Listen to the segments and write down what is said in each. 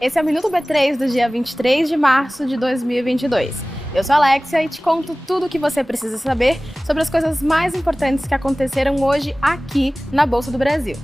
Esse é o Minuto B3 do dia 23 de março de 2022. Eu sou a Alexia e te conto tudo o que você precisa saber sobre as coisas mais importantes que aconteceram hoje aqui na Bolsa do Brasil.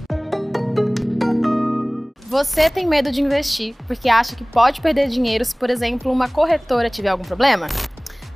Você tem medo de investir porque acha que pode perder dinheiro se, por exemplo, uma corretora tiver algum problema?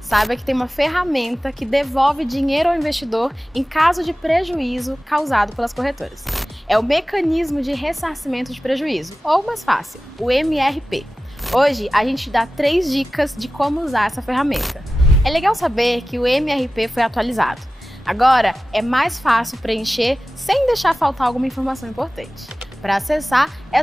Saiba que tem uma ferramenta que devolve dinheiro ao investidor em caso de prejuízo causado pelas corretoras. É o mecanismo de ressarcimento de prejuízo, ou mais fácil, o MRP. Hoje a gente dá três dicas de como usar essa ferramenta. É legal saber que o MRP foi atualizado. Agora é mais fácil preencher sem deixar faltar alguma informação importante. Para acessar, é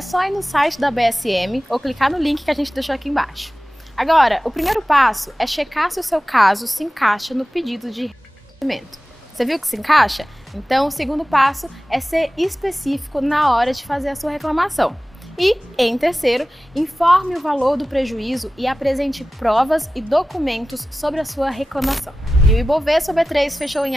só ir no site da BSM ou clicar no link que a gente deixou aqui embaixo. Agora, o primeiro passo é checar se o seu caso se encaixa no pedido de ressarcimento. Você viu que se encaixa? Então, o segundo passo é ser específico na hora de fazer a sua reclamação. E, em terceiro, informe o valor do prejuízo e apresente provas e documentos sobre a sua reclamação. E o Ibovespa B3 fechou em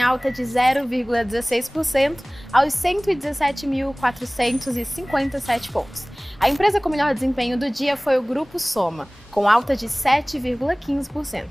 alta de 0,16% aos 117.457 pontos. A empresa com melhor desempenho do dia foi o Grupo Soma, com alta de 7,15%.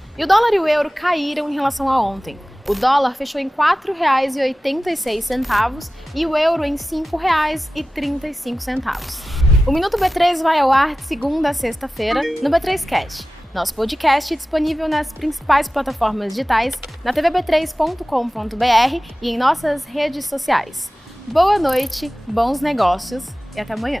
E o dólar e o euro caíram em relação a ontem. O dólar fechou em R$ 4,86 e o euro em R$ 5,35. O Minuto B3 vai ao ar de segunda a sexta-feira no B3 Cast. Nosso podcast disponível nas principais plataformas digitais, na tvb3.com.br e em nossas redes sociais. Boa noite, bons negócios e até amanhã.